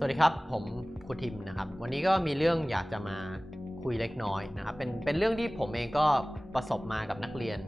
สวัสดีครับ ผมครูทิมนะครับ วันนี้ก็มีเรื่องอยากจะมาคุยเล็กน้อยนะครับ เป็นเป็นเรื่องที่ผมเองก็ประสบมากับนักเรียน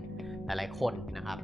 หลาย ๆ คนนะครับ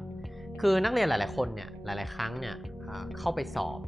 คือนักเรียนหลาย ๆ คนเนี่ยหลาย ๆ ครั้งเนี่ยเข้าไปสอบ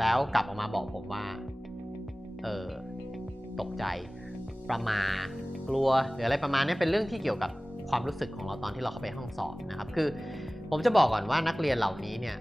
แล้วกลับออกมาบอกผมว่าเออตกใจประมาทกลัวหรืออะไรประมาณนี้เป็นเรื่องที่เกี่ยวกับความรู้สึกของเราตอนที่เราเข้าไปห้องสอบนะครับ คือผมจะบอกก่อนว่านักเรียนเหล่านี้เนี่ย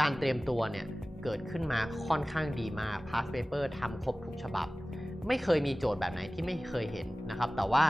การเตรียมตัวเนี่ย เกิดขึ้นมาค่อนข้างดีมาก past paper ทำครบทุกฉบับ ไม่เคยมีโจทย์แบบไหนที่ไม่เคยเห็นนะครับ แต่ว่า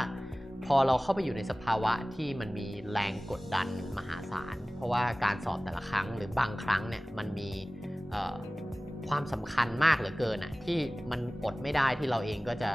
พอเราเข้าไปอยู่ในสภาวะที่มันมีแรงกดดันมหาศาล เพราะว่าการสอบแต่ละครั้งหรือบางครั้งเนี่ยมันมีความสำคัญมากเหลือเกินอะที่มันอดไม่ได้ที่เราเองก็จะ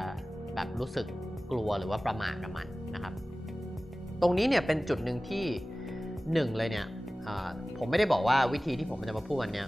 แบบรู้สึกกลัวหรือว่าประมาทกับมันนะครับ ตรงนี้เนี่ยเป็นจุดหนึ่งที่หนึ่งเลยเนี่ยผมไม่ได้บอกว่าวิธีที่ผมจะมาพูดวันเนี้ย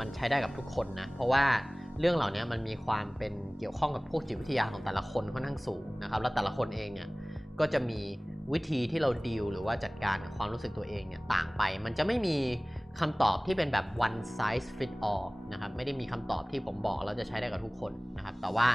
มันใช้ได้กับทุกคนนะ เพราะว่าเรื่องเหล่านี้มันมีความเป็นเกี่ยวข้องกับพวกจิตวิทยาของแต่ละคนค่อนข้างสูงนะครับ แล้วแต่ละคนเองเนี่ยก็จะมีวิธีที่เราดีลหรือว่าจัดการกับความรู้สึกตัวเองเนี่ยต่างไป มันจะไม่มีคำตอบที่เป็นแบบ one size fit all นะครับ ไม่ได้มีคำตอบที่ผมบอกแล้วจะใช้ได้กับทุกคนนะครับ แต่ว่า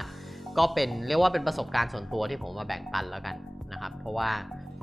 ก็เป็นเรียกว่าเป็นประสบการณ์ส่วนตัวที่ผมมาแบ่งปันแล้วกันนะครับ เพราะว่า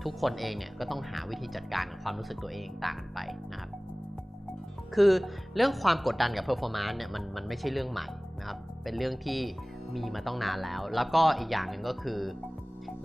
ทุกคนเองเนี่ยก็ต้องหาวิธีจัดการกับความรู้สึกตัวเองต่างกันไปนะครับ คือเรื่องความกดดันกับ performance เนี่ยมันมันไม่ใช่เรื่องใหม่นะครับ เป็นเรื่องที่มีมาต้องนานแล้ว แล้วก็อีกอย่างหนึ่งก็คือ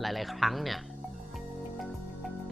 หลาย ๆ ครั้งเนี่ย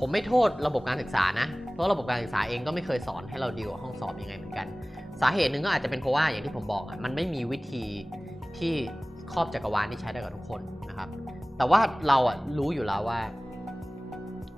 ผมไม่โทษระบบการศึกษานะ เพราะระบบการศึกษาเองก็ไม่เคยสอนให้เราดีลกับห้องสอบยังไงเหมือนกัน สาเหตุหนึ่งก็อาจจะเป็นเพราะว่าอย่างที่ผมบอกอะมันไม่มีวิธีที่ครอบจักรวาลที่ใช้ได้กับทุกคนนะครับ แต่ว่าเราอะรู้อยู่แล้วว่า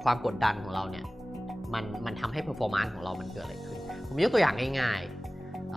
ความกดดันของเราเนี่ยมันมันทำให้ performance ของเรามันเกิดอะไรขึ้น ผมยกตัวอย่างง่าย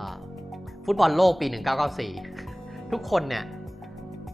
ๆฟุตบอลโลกปี 1994 ทุกคนเนี่ย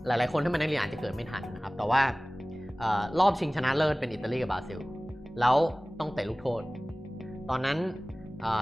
หลายๆคนที่มานักเรียนอาจจะเกิดไม่ทันนะครับ แต่ว่ารอบชิงชนะเลิศเป็นอิตาลีกับบราซิล แล้วต้องเตะลูกโทษ ตอนนั้น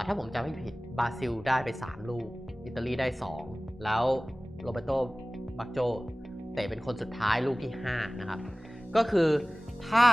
ถ้าผมจำไม่ผิดบราซิลได้ไป 3 ลูก อิตาลีได้ 2 แล้วโรเบโตบักโจเตะเป็นคนสุดท้ายลูกที่ 5 นะครับ ก็คือถ้า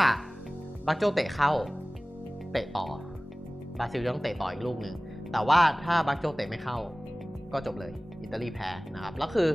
บักโจเตะเข้าเตะต่อบราซิลต้องเตะต่ออีกลูกหนึ่ง แต่ว่าถ้าบักโจเตะไม่เข้าก็จบเลย อิตาลีแพ้นะครับ แล้วคือ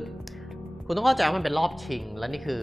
คุณต้องเข้าใจว่ามันเป็นรอบชิง และนี่คือ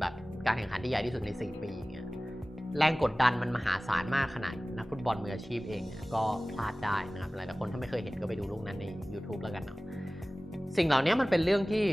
แบบการแข่งขันที่ใหญ่ที่สุดใน 4 ปีอย่างเงี้ยแรงกดดันมันมหาศาลมากขนาดนักฟุตบอลมืออาชีพเองเก็พลาดได้นะครับหลายคนถ้าไม่เคยเห็นก็ไปดูลูกนั้นใน YouTube แล้วกันเนาะสิ่งเหล่านี้มันเป็นเรื่องที่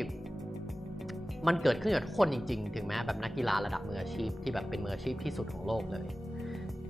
มันเกิดขึ้นกับทุกคนจริง ๆ ถึงแม้แบบนักกีฬาระดับมืออาชีพที่แบบเป็นมืออาชีพที่สุดของโลกเลย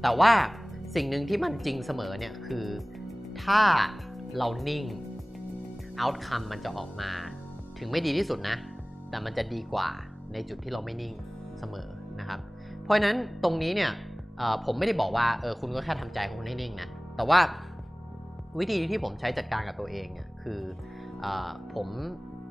แต่ว่าสิ่งหนึ่งที่มันจริงเสมอเนี่ยคือ ถ้าเรานิ่ง outcome มันจะออกมา ถึงไม่ดีที่สุดนะ แต่มันจะดีกว่าในจุดที่เราไม่นิ่งเสมอนะครับ เพราะนั้นตรงนี้เนี่ยผมไม่ได้บอกว่าเออคุณก็แค่ทำใจของคุณให้นิ่งนะ แต่ว่าวิธีที่ผมใช้จัดการกับตัวเองเนี่ยคืออผม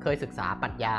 เคยศึกษาปรัชญา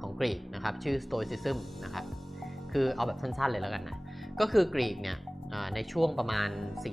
ของกรีกนะครับ ชื่อ Stoicism นะครับ คือเอาแบบสั้นๆเลยแล้วกันนะ ก็คือกรีกเนี่ย ในช่วงประมาณ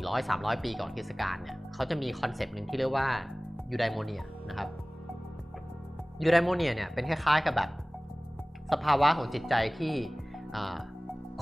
400-300 ปีก่อนคริสตกาลเนี่ยเขาจะมีคอนเซปต์หนึ่งที่เรียกว่ายูไดโมเนียนะครับยูไดโมเนียเนี่ยเป็นคล้ายๆกับแบบสภาวะของจิตใจที่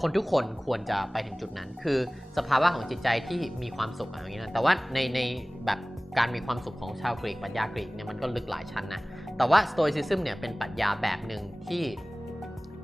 คนทุกคนควรจะไปถึงจุดนั้น คือสภาวะของจิตใจที่มีความสุขอะไรอย่างนี้นะแต่ว่าในในแบบการมีความสุขของชาวกรีกปรัชญากรีกเนี่ยมันก็ลึกหลายชั้นนะแต่ว่าสโต i ซิซึมเนี่ยเป็นปรัชญาแบบหนึ่งที่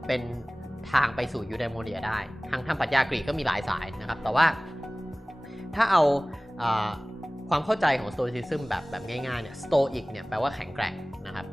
เป็น ทางไปสู่ยูไดโมเนียได้ ทางทางปรัชญากรีกก็มีหลายสายนะครับ แต่ว่าถ้าเอาอความเข้าใจของสโต i ซิซึมแบบแบบง่ายๆเนี่ยสโตอิกเนี่ยแปลว่าแข็งแกร่งนะครับ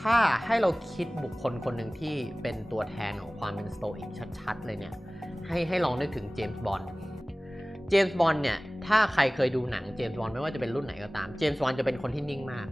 ถ้าให้เราคิดบุคคลคนหนึ่งที่เป็นตัวแทนของความเป็นสโตอิกชัดๆ เลยเนี่ยให้ให้ลองนึกถึงเจมส์บอนด์เจมส์บอนด์เนี่ยถ้าใครเคยดูหนังเจมส์บอนด์ไม่ว่าจะเป็นรุ่นไหนก็ตามเจมส์บอนด์จะเป็นคนที่นิ่งมาก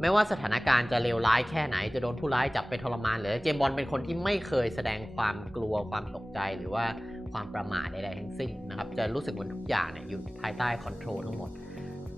ไม่ว่าสถานการณ์จะเลวร้ายแค่ไหนจะโดนผู้ร้ายจับไปทรมานหรือเจมบอนด์เป็นคนที่ไม่เคยแสดงความกลัวความตกใจหรือว่าความประมาทใดๆทั้งสิ้นนะครับจะรู้สึกเหมือนทุกอย่างเนี่ยอยู่ภายใต้คอนโทรลทั้งหมด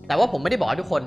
แต่ว่าผมไม่ได้บอกทุกคน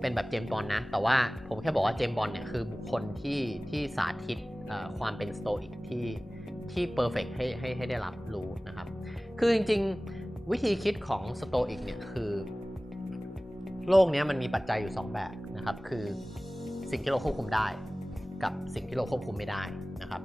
เป็นแบบเจมบอลนะ แต่ว่าผมแค่บอกว่าเจมบอลเนี่ยคือบุคคลที่ที่สาธิตความเป็นสโตอิกที่ที่เพอร์เฟกให้ให้ให้ได้รับรู้นะครับ คือจริงๆ วิธีคิดของสโตอิกเนี่ยคือ โลกเนี้ยมันมีปัจจัยอยู่ 2 แบบนะครับคือสิ่งที่เราควบคุมได้ กับสิ่งที่เราควบคุมไม่ได้นะครับ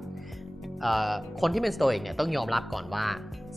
คนที่เป็นสโตอิกเนี่ยต้องยอมรับก่อนว่า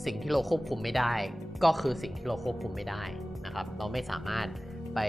สิ่งที่เราควบคุมไม่ได้ ก็คือสิ่งที่เราควบคุมไม่ได้นะครับเราไม่สามารถไป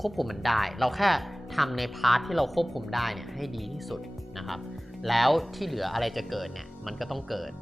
ควบคุมมันได้ เราแค่ทำในพาร์ทที่เราควบคุมได้เนี่ยให้ดีที่สุดนะครับแล้วที่เหลืออะไรจะเกิดเนี่ยมันก็ต้องเกิด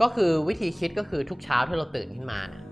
ก็คือวิธีคิดก็คือทุกเช้าที่เราตื่นขึ้นมาเนี่ย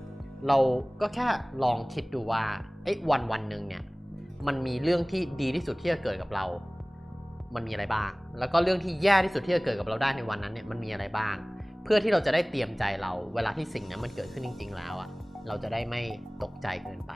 เราก็แค่ลองคิดดูว่า ไอ้วันวันหนึ่งเนี่ย มันมีเรื่องที่ดีที่สุดที่จะเกิดกับเรา มันมีอะไรบ้าง แล้วก็เรื่องที่แย่ที่สุดที่จะเกิดกับเราได้ในวันนั้นเนี่ย มันมีอะไรบ้าง เพื่อที่เราจะได้เตรียมใจเรา เวลาที่สิ่งนั้นมันเกิดขึ้นจริง ๆ แล้วอะเราจะได้ไม่ตกใจเกินไป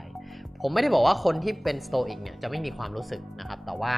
ผมไม่ได้บอกว่าคนที่เป็นสโตอิกเนี่ยจะไม่มีความรู้สึกนะครับ แต่ว่า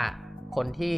คนที่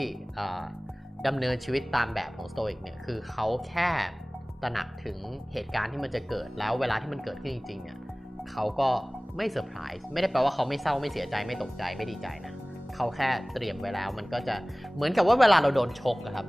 ดำเนินชีวิตตามแบบของสโตอิกเนี่ย คือเขาแค่ตระหนักถึงเหตุการณ์ที่มันจะเกิดแล้วเวลาที่มันเกิดขึ้นจริงๆเนี่ยเขาก็ ไม่เซอร์ไพรส์ไม่ได้แปลว่าเขาไม่เศร้าไม่เสียใจไม่ตกใจไม่ดีใจนะเขาแค่เตรียมไว้แล้ว มันก็จะเหมือนกับว่าเวลาเราโดนชกอะครับ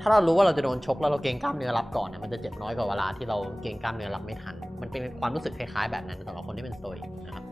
ถ้าเรารู้ว่าเราจะโดนชกแล้วเราเกรงกล้ามเนื้อรับก่อนนะมันจะเจ็บน้อยกว่าเวลาที่เราเกรงกล้ามเนื้อรับไม่ทัน มันเป็นความรู้สึกคล้ายๆแบบนั้นสำหรับคนที่เป็นสโตอิกนะครับ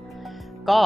ก็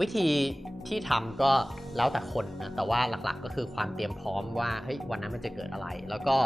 วิธีที่ทำก็แล้วแต่คนนะแต่ว่าหลักๆก็คือความเตรียมพร้อมว่าเฮ้ยวันนั้นมันจะเกิดอะไร แล้วก็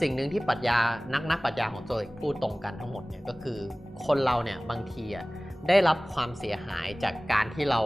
สิ่งหนึ่งที่ปรัชญานักนักปรัชญาของโจยพูดตรงกันทั้งหมดเนี่ยก็คือคนเราเนี่ยบางทีอะได้รับความเสียหายจากการที่เรา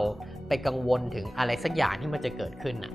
ไปกังวลถึงอะไรสักอย่างที่มันจะเกิดขึ้นน่ะ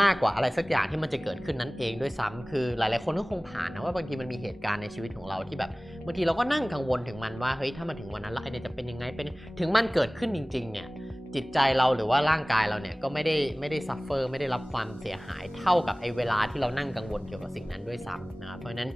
มากกว่าอะไรสักอย่างที่มันจะเกิดขึ้นนั้นเองด้วยซ้ำคือหลายๆคนก็คงผ่านนะว่าบางทีมันมีเหตุการณ์ในชีวิตของเราที่แบบบางทีเราก็นั่งกังวลถึงมันว่าเฮ้ยถ้ามันถึงวันนั้นแล้วไอเนี่ยจะเป็นยังไงเป็นถึงมันเกิดขึ้นจริงๆเนี่ย จิตใจเราหรือว่าร่างกายเราเนี่ยก็ไม่ได้ไม่ได้ซัฟเฟอร์ไม่ได้รับความเสียหายเท่ากับไอ้เวลาที่เรานั่งกังวลเกี่ยวกับสิ่งนั้นด้วยซ้ำนะครับเพราะฉะนั้น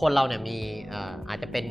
คนเราเนี่ยมีอาจจะเป็น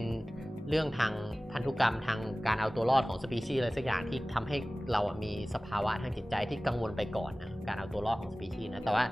เรื่องทางพันธุกรรมทางการเอาตัวรอดของสปีชีส์อะไรสักอย่างที่ทำให้เราอะมีสภาวะทางจิตใจที่กังวลไปก่อนนะการเอาตัวรอดของสปีชีส์นะแต่ว่า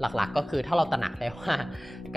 หลักๆก็คือถ้าเราตระหนักได้ว่า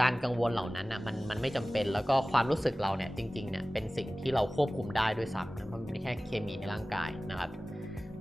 การกังวลเหล่านั้นนะมันมันไม่จำเป็นแล้วก็ความรู้สึกเราเนี่ยจริงๆเนี่ยเป็นสิ่งที่เราควบคุมได้ด้วยซ้ำนะเพราะมันไม่ใช่เคมีในร่างกายนะครับ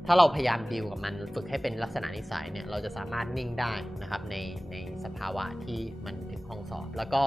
ถ้าเราพยายามดีลกับมันฝึกให้เป็นลักษณะนิสัยเนี่ยเราจะสามารถนิ่งได้นะครับในในสภาวะที่มันถึงห้องสอบ แล้วก็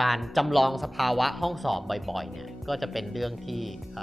การจำลองสภาวะห้องสอบบ่อยๆเนี่ยก็จะเป็นเรื่องที่เ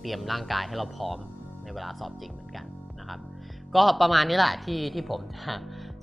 เตรียมร่างกายให้เราพร้อมในเวลาสอบจริงเหมือนกันนะครับ ก็ประมาณนี้แหละที่ที่ผมจะ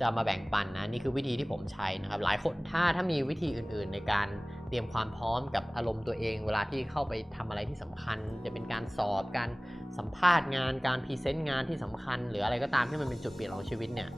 จะมาแบ่งปันนะนี่คือวิธีที่ผมใช้นะครับ หลายคนถ้าถ้ามีวิธีอื่น ๆ ในการเตรียมความพร้อมกับอารมณ์ตัวเอง เวลาที่เข้าไปทำอะไรที่สำคัญ จะเป็นการสอบการสัมภาษณ์งานการพรีเซนต์งานที่สำคัญ หรืออะไรก็ตามที่มันเป็นจุดเปลี่ยนของชีวิตเนี่ย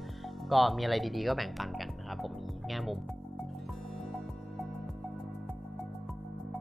ก็มีอะไรดีๆก็แบ่งปันกันนะครับผมมีแง่มุม